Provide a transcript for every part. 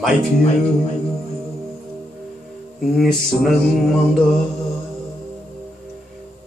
mai più nessuno al mondo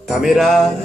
t'amerà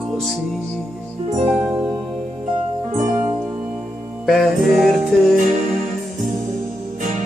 così. Per te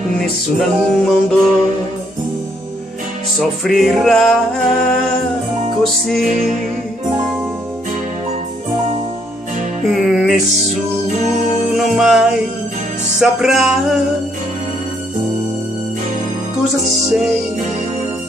nessuno al mondo soffrirà così. Nessuno mai saprà cosa sei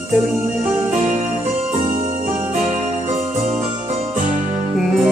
per me.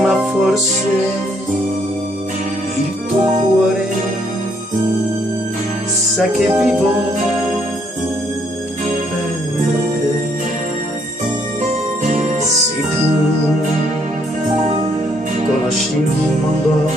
Ma forse il tuo cuore sa che vivo per te. Tu conosci il mondo,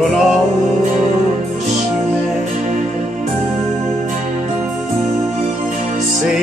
conosci me. Se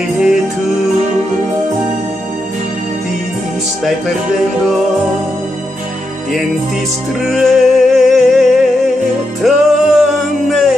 tu ti stai perdendo, tienti stretto me.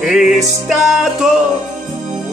È stato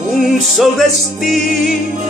un sol destino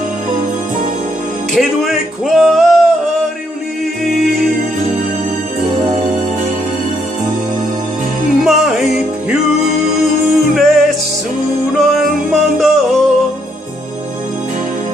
nessuno al mondo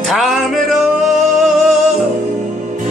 t'amerò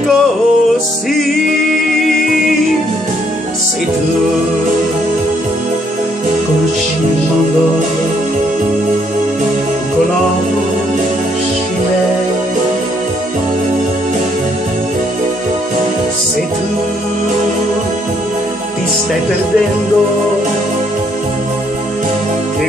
così. Se tu conosci il mondo, conosci me. Se tu ti stai perdendo,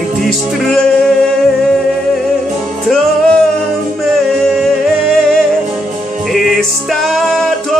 senti stretta a me. È stato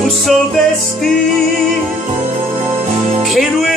un sol destino che lui